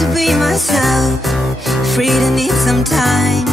to be myself. Free to need some time,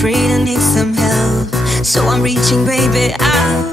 free to need some help. So I'm reaching, baby, out.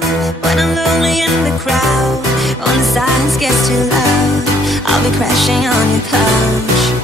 When I'm lonely in the crowd, when the silence gets too loud, I'll be crashing on your couch.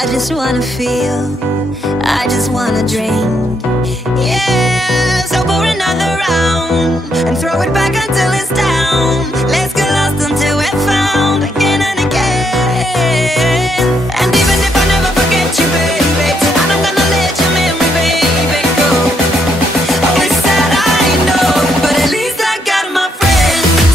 I just wanna feel, I just wanna drink. Yeah.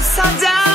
upside down.